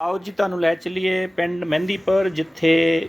ਆਓ ਜੀ ਤੁਹਾਨੂੰ ਲੈ ਚੱਲੀਏ ਪਿੰਡ ਮਹਿੰਦੀਪੁਰ, ਜਿੱਥੇ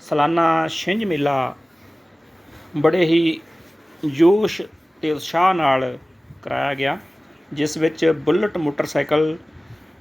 ਸਾਲਾਨਾ ਛਿੰਝ ਮੇਲਾ ਬੜੇ ਹੀ ਜੋਸ਼ ਤੇ ਉਤਸ਼ਾਹ ਨਾਲ ਕਰਾਇਆ ਗਿਆ, ਜਿਸ ਵਿੱਚ ਬੁਲਟ ਮੋਟਰਸਾਈਕਲ,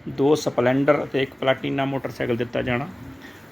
ਦੋ ਸਪਲੈਂਡਰ ਅਤੇ ਇੱਕ ਪਲਾਟੀਨਾ ਮੋਟਰਸਾਈਕਲ ਦਿੱਤਾ ਜਾਣਾ।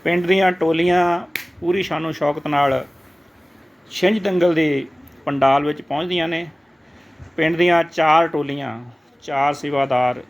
ਪਿੰਡ ਦੀਆਂ ਟੋਲੀਆਂ ਪੂਰੀ ਸ਼ਾਨੋ ਸ਼ੌਕਤ ਨਾਲ ਛਿੰਝ ਦੰਗਲ ਦੇ ਪੰਡਾਲ ਵਿੱਚ ਪਹੁੰਚਦੀਆਂ ਨੇ। ਪਿੰਡ ਦੀਆਂ ਚਾਰ ਟੋਲੀਆਂ, ਚਾਰ ਸੇਵਾਦਾਰ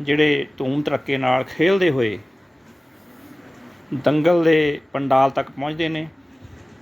ਜਿਹੜੇ ਧੂਮ ਧੜੱਕੇ ਨਾਲ ਖੇਲਦੇ ਹੋਏ ਦੰਗਲ ਦੇ ਪੰਡਾਲ ਤੱਕ ਪਹੁੰਚਦੇ ਨੇ,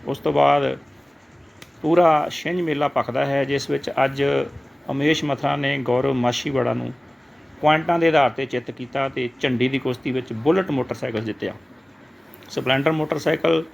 ਉਸ ਤੋਂ ਬਾਅਦ ਪੂਰਾ ਛਿੰਝ ਮੇਲਾ ਭਖਦਾ ਹੈ, ਜਿਸ ਵਿੱਚ ਅੱਜ ਅਮੇਸ਼ ਮਥਰਾ ਨੇ ਗੌਰਵ ਮਾਸ਼ੀਵਾੜਾ ਨੂੰ ਪੁਆਇੰਟਾਂ ਦੇ ਆਧਾਰ ਤੇ ਚਿੱਤ ਕੀਤਾ ਤੇ ਝੰਡੀ ਦੀ ਕੁਸ਼ਤੀ ਵਿੱਚ ਬੁਲਟ ਮੋਟਰਸਾਈਕਲ ਜਿੱਤਿਆ। ਸਪਲੈਂਡਰ ਮੋਟਰਸਾਈਕਲ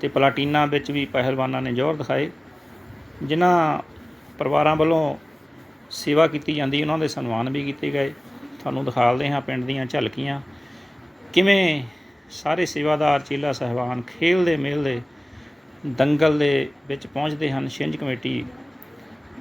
ਤੇ ਪਲਾਟੀਨਾ ਵਿੱਚ ਵੀ ਪਹਿਲਵਾਨਾਂ ਨੇ ਜ਼ੋਰ ਦਿਖਾਏ, ਜਿਨ੍ਹਾਂ ਪਰਿਵਾਰਾਂ ਵੱਲੋਂ ਸੇਵਾ ਕੀਤੀ ਜਾਂਦੀ, ਉਹਨਾਂ ਦੇ ਸਨਮਾਨ ਵੀ ਕੀਤੇ ਗਏ। ਤੁਹਾਨੂੰ ਦਿਖਾਲਦੇ ਹਾਂ ਪਿੰਡ ਦੀਆਂ ਝਲਕੀਆਂ। ਕਿਵੇਂ ਸਾਰੇ ਸੇਵਾਦਾਰ ਚੇਲਾ ਸਹਿਬਾਨ ਖੇਲਦੇ ਮੇਲਦੇ ਦੰਗਲ ਦੇ ਵਿੱਚ ਪਹੁੰਚਦੇ ਹਨ, ਛਿੰਝ ਕਮੇਟੀ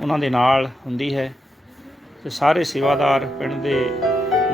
ਉਹਨਾਂ ਦੇ ਨਾਲ ਹੁੰਦੀ ਹੈ ਤੇ ਸਾਰੇ ਸੇਵਾਦਾਰ ਪਿੰਡ ਦੇ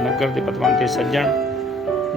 ਨਗਰ ਦੇ ਪਤਵੰਤੇ ਸੱਜਣ,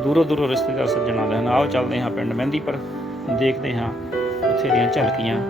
ਦੂਰੋਂ ਦੂਰੋਂ ਰਿਸ਼ਤੇਦਾਰ ਸੱਜਣ ਆਉਂਦੇ ਹਨ। ਆਓ ਚੱਲਦੇ ਹਾਂ ਪਿੰਡ ਮਹਿੰਦੀਪੁਰ ਦੇਖਦੇ ਹਾਂ ਉੱਥੇ ਦੀਆਂ ਝਲਕੀਆਂ।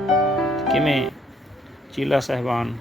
ਕਿਵੇਂ ਚੀਲਾ ਸਹਿਬਾਨ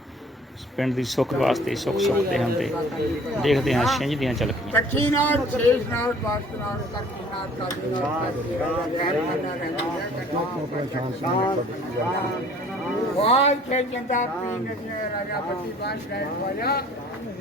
ਪਿੰਡ ਦੀ ਸੁੱਖ ਵਾਸਤੇ ਸੁੱਖ ਸੁੱਖਦੇ ਹਨ ਤੇ ਦੇਖਦੇ ਹਾਂ ਛਿੰਝ ਦੀਆਂ ਝਲਕੀਆਂ ਨਾਲ ਛੇਸ਼ ਨਾਲ ਬਾਤ ਨਾਲ ਕੱਠੀ ਨਾਲ ਕਾਲੀ ਨਾਲ ਵਾਹ ਕੇ ਜੰਦਾ ਪੀ ਨਦੀਆਂ ਰਾਜਾ ਬੱਤੀ ਬਾਸ਼ ਰਹਿ ਵਾਲਾ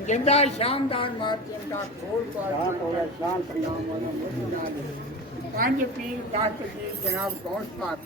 ਜਿੰਦਾ ਸ਼ਾਨਦਾਰ ਮਾਰ ਜਿੰਦਾ ਖੋਲ ਪਾਰ ਸ਼ਾਂਤ ਨਾਮ ਵਾਲਾ ਪੰਜ ਪੀਰ ਦਾਤ ਜੀ ਜਨਾਬ ਗੌਸ ਪਾਕ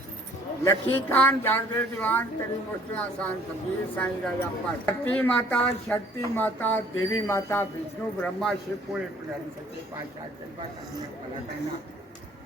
ਲੱਖੀ ਖਾਨ ਜਾਗਦੇ ਦੀਵਾਨ ਤੇਰੀ ਮੁਸ਼ਕਲਾਂ ਆਸਾਨ, ਫਕੀਰ ਸਾਈਂ ਰਾਜਾ ਪਰ ਸ਼ਕਤੀ ਮਾਤਾ ਸ਼ਕਤੀ ਮਾਤਾ, ਦੇਵੀ ਮਾਤਾ, ਵਿਸ਼ਨੂੰ, ਬ੍ਰਹਮਾ, ਸ਼ਿਵ ਕੋਲੇ ਪੁਜਾਰੀ ਸੱਚੇ ਪਾਤਸ਼ਾਹ, ਕਿਰਪਾ ਕਰਨੀ। ਭਲਾ ਕਹਿਣਾ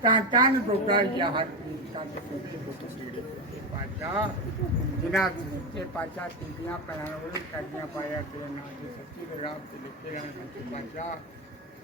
ਤਾਂ ਤਨ ਦੁੱਗਾ ਯਾਰ ਤਾਂ ਤੇ ਦੁੱਖ ਸੀੜੇ ਸੱਚੇ ਪਾਤਸ਼ਾਹ। ਜਿਨ੍ਹਾਂ ਸੱਚੇ ਪਾਤਸ਼ਾਹ ਤੀਆਂ ਪੈਰਾਂ ਨੂੰ ਕਰਦੀਆਂ ਪਾਇਆ ਤੇ ਨਾ ਦੀ ਸੱਚੀ ਦੇ ਰਾਹ ਤੇ ਲਿਖੇ ਰਹਿਣ, ਸੱਚੇ ਪਾਤਸ਼ਾਹ।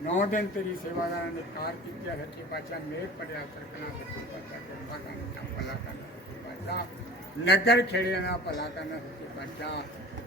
ਨੌ ਦਿਨ ਤੇਰੀ ਸੇਵਾਦਾਰਾਂ ਨੇ ਕਾਰ ਕੀਤੀ ਹੈ ਸੱਚੇ ਪਾਤਸ਼ਾਹ ਮੇਰ ਪੜਿਆ ਸਰਕਣਾ ਸੱਚੇ ਪਾਤਸ਼ਾਹ ਕਿਰਪਾ ਕਰਨਾ ਭਲਾ ਕਰਨਾ ਸੱਚੇ ਪਾਤਸ਼ਾਹ ਨਗਰ ਖੇੜਿਆਂ ਦਾ ਭਲਾ ਕਰਨਾ ਸੱਚੇ ਪਾਤਸ਼ਾਹ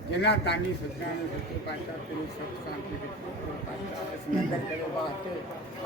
ਜਿਨ੍ਹਾਂ ਦਾਨੀ ਸੱਚਿਆਂ ਨੇ ਸੱਚੇ ਪਾਤਸ਼ਾਹ ਤੇਰੀ ਸੁਖ ਸ਼ਾਂਤੀ ਦਿੱਤੀ ਪਾਤਸ਼ਾਹ ਇਸ ਨਗਰ ਦੇ ਵਾਸਤੇ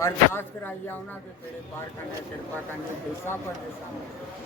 ਅਰਦਾਸ ਕਰਾਈ ਆ ਉਹਨਾਂ ਦੇ ਤੇਰੇ ਪਾਰ ਕਰਨਾ ਕਿਰਪਾ ਕਰਨੀ, ਦੇਸਾਂ ਪਰ ਦੇਸਾਂ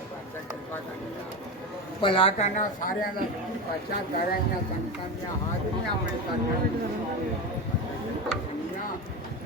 ਪਾਤਸ਼ਾਹ ਕਿਰਪਾ ਕਰਨੀ ਭਲਾ ਕਰਨਾ ਸਾਰਿਆਂ ਦਾ ਸੱਚੇ ਪਾਤਸ਼ਾਹ ਦਾਰਾਈਆਂ ਸੰਗਤਾਂ ਦੀਆਂ ਹਾਜ਼ਰੀਆਂ ਆਪਣੇ ਕਰਨਾ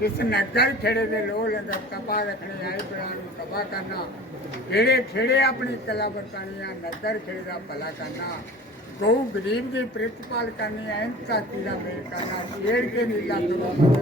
ਇਸ ਨਗਰ ਖੇੜੇ ਦੇ ਲੋਹ ਲੰਗਰ ਤਪਾ ਰੱਖਣੇ, ਆਏ ਪਿਆਰ ਨੂੰ ਤਪਾ ਕਰਨਾ। ਖੇੜੇ ਖੇੜੇ ਆਪਣੀ ਕਲਾ ਵਰਤਾਨੀਆਂ ਨਗਰ ਖੇੜੇ ਦਾ ਭਲਾ ਕਰਨਾ। ਗਊ ਗਰੀਬ ਦੀ ਪ੍ਰਿਤਪਾਲ ਕਰਨੀ ਹੈ ਇੰਤਾ ਕੀੜਾ ਮੇਲ ਕਰਨਾ। ਸ਼ੇਰ ਕੇ ਨੀਲਾ ਜਕਾਰਾ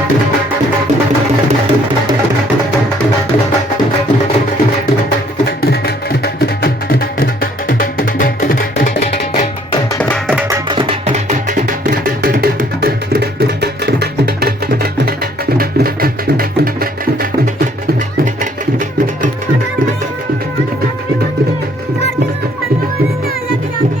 ਘਰ ਦੇ ਨਾਲ ਸਾਨੂੰ ਨਹੀਂ ਨਾਲ ਲੱਗ ਜਾਂਦੇ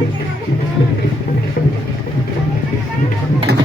Thank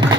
you.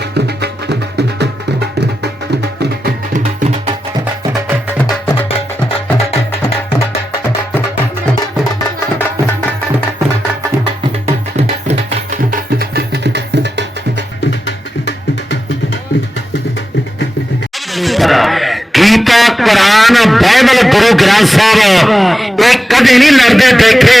ਗੁਰੂ ਗ੍ਰੰਥ ਸਾਹਿਬ, ਇਹ ਕਦੇ ਨਹੀਂ ਲੜਦੇ ਦੇਖੇ।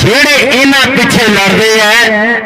ਜਿਹੜੇ ਇਹਨਾਂ ਪਿੱਛੇ ਲੜਦੇ ਆ,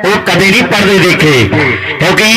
ਉਹ ਕਦੇ ਨਹੀਂ ਪੜਦੇ ਦੇਖੇ। ਕਿਉਂਕਿ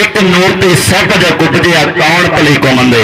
ਇੱਕ ਨੂਰ ਤੇ ਸਭ ਦਾ ਕੁੱਟਦੇ ਆ, ਕੌਣ ਭਲੇ ਕੋ ਮੰਦੇ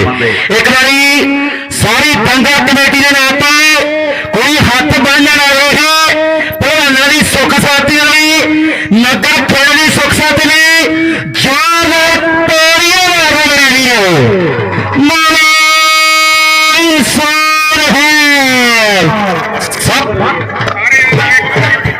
ਇੱਕ ਵਾਰੀ ਸਾਰੀ ਪੰਗਾ ਕਮੇਟੀ ਦੇ ਨਾਂ ਤੇ ਕੋਈ ਹੱਥ ਬੰਨਣ ਆਏ ਹੈ ਭਲਵਾਨਾਂ ਦੀ ਸੁੱਖ ਸਾਥੀ ਲਈ ਨਗਰ ਪਿੰਡ ਦੀ ਸੁੱਖ ਸਾਥੀ ਲਈ ਜਾਨ ਤੋੜੀਆਂ ਮਾਰੋ ਮੇਰੇ ਵੀਰੋ। ਮਾਰੇ ਇਨਸਾਨ ਹੈ ਸਭ।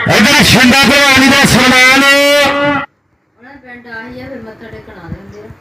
ਇਧਰ ਛੰਡਾ ਭਲਵਾਨੀ ਦਾ ਸਨਮਾਨ। ਉਹਨਾਂ ਦੇ ਪਿੰਡ ਆਹੀ ਆ ਫਿਰ ਮੱਥਾ ਟੇਕਣ ਆ ਜਾਂਦੇ ਆ।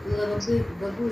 ਤੂੰ ਤਾਂ ਬੱਬੂ ਬੱਬੂ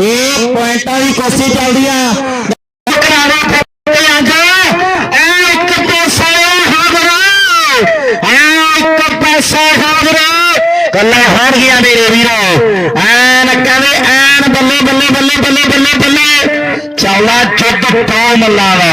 ਇਹ ਪੁਆਇੰਟਾਂ ਦੀ ਕੋਸ਼ਿਸ਼ ਚੱਲਦੀ ਆ ਕਰਾਣਾ ਫੱਟੇ ਆਂਗਾ ਐ ਇੱਕ ਪੈਸਾ ਹਾਜ਼ਰਾ ਐ ਇੱਕ ਪੈਸਾ ਹਾਜ਼ਰਾ ਕੱਲਾ ਹਾਰ ਗਿਆ ਮੇਰੇ ਵੀਰੋ ਐਨ ਕਹਿੰਦੇ ਐਨ ਬੱਲੇ ਬੱਲੇ ਬੱਲੇ ਬੱਲੇ ਬੱਲੇ ਬੱਲੇ ਚੌਲਾ ਚੁੱਪ ਤੋਂ ਮੱਲਾਵਾ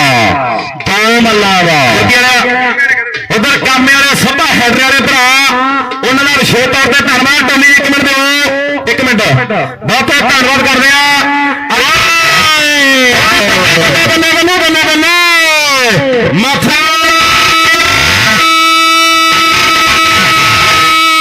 ਤੋਂ ਮੱਲਾਵਾ ਉਧਰ ਕਾਮੇ ਵਾਲੇ ਸਭਾ ਹੈਡਰ ਵਾਲੇ ਭਰਾ, ਉਹਨਾਂ ਦਾ ਵਿਸ਼ੇਸ਼ ਤੌਰ ਤੇ ਧੰਨਵਾਦ ਟੋਨੀ ਇੱਕ ਮਿੰਟ ਦਿਓ, ਇੱਕ ਮਿੰਟ। ਬਹੁਤ ਬਹੁਤ ਧੰਨਵਾਦ ਕਰਦੇ ਆ। ਆਏ! ਬੱਲੇ ਬੱਲੇ ਬੱਲੇ ਬੱਲੇ ਬੱਲੇ ਮਥਾ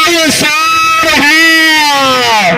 ਇਨਸਾਨ ਹੈ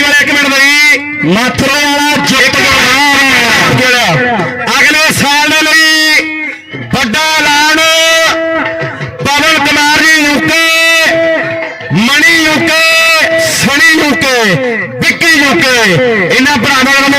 ਵਾਲੇ ਇੱਕ ਮਿੰਟ ਬਈ। ਮਥਰਾ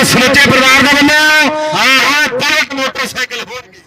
ਸਮੁੱਚੇ ਪਰਿਵਾਰ ਦਾ ਵੱਲੋਂ ਹਾਂ। ਹਾਂ ਪਲਟ ਮੋਟਰਸਾਈਕਲ ਹੋਣਗੇ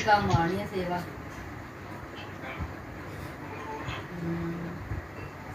ਕੰਮ ਆਣੀ ਆ ਸੇਵਾ।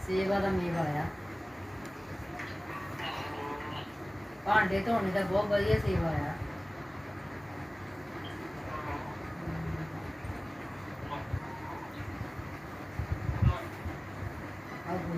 ਸੇਵਾ ਦਾ ਮੇਵਾ ਆ। ਭਾਂਡੇ ਧੋਣੇ ਦਾ ਬਹੁਤ ਵਧੀਆ ਸੇਵਾ ਆ।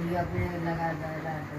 ਆ ਗੁਰੀ ਆਪਣੇ ਲਗਾ ਦਾ ਲਾਡੋ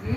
ਜੀ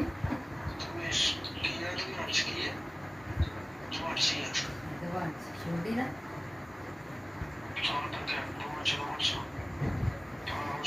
ਦਵਾਨ ਛੋਟੀ ਨਾ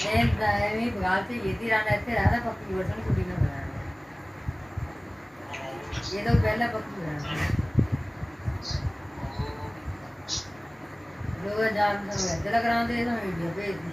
ਇਹ ਤਾਂ ਐਵੇਂ ਬਗਾਲ ਤੇ ਯੇਦੀ ਰਾਣਾ ਇੱਥੇ ਰਹਿਦਾ ਪੱਕੀ ਵਰਸਨ ਕੁੜੀ ਨਾ ਬਣਾ ਇਹ ਤਾਂ ਪਹਿਲਾਂ ਪੱਕੀ ਬਣਾ ਲੋਗ ਜਾਣ ਤੋਂ ਇੱਧਰ ਕਰਾਉਂਦੇ ਤਾਂ ਵੀਡੀਓ ਭੇਜਦੀ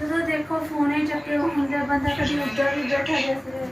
ਜਦੋਂ ਦੇਖੋ ਫੋਨੇ ਚੱਕੇ ਹੁੰਦਾ ਬੰਦਾ ਕਦੀ ਉੱਧਰ ਵੀ ਬੈਠਾ ਦਿਸ ਰਿਹਾ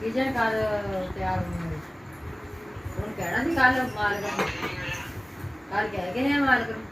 ਕਿਜਨ ਕਰ ਤਿਆਰ ਹੋਣੀ ਹੁਣ ਕਹਿਣਾ ਕਹਿ ਗਏ ਨੇ ਮਾਲਕ ਨੂੰ?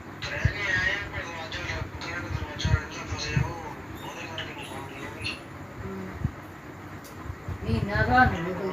ਮਹੀਨਾ ਤੁਹਾਨੂੰ ਵੀ ਕੋਈ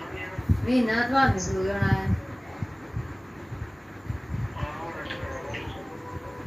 ਮਹੀਨਾ ਤੁਹਾਨੂੰ ਵੀ ਹੋਣਾ ਹੈ।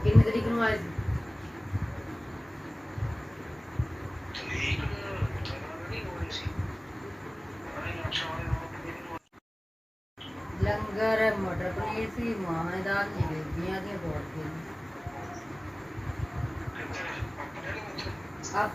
ਕਿੰਨੀ ਤਰੀਕ ਨੂੰ ਆਏ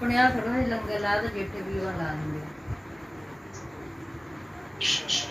ਆਪਣੇ ਆ ਥੋੜਾ ਜਿਹਾ ਲੰਗਰ ਲਾ ਤੇ ਜੇਠੇ ਵੀ ਉਹ ਲਾ ਦਿੰਦੇ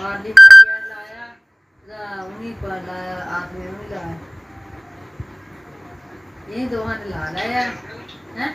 ਪਾਰਲੀ ਮਾਰੀਆ ਲਾਇਆ ਦਾ ਉਨੀ ਪਾ ਲਾਇਆ ਆਦਮੀ ਨੂੰ ਲਾਇਆ। ਇਹ ਦੋਹਾਂ ਨੇ ਲਾ ਲਿਆ। ਹੈ?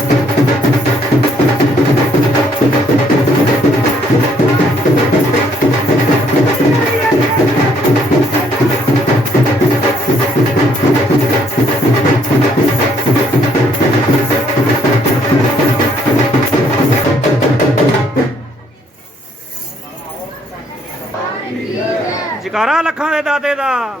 ਜਕਾਰਾ ਲੱਖਾਂ ਦੇ ਦਾਤੇ ਦਾ।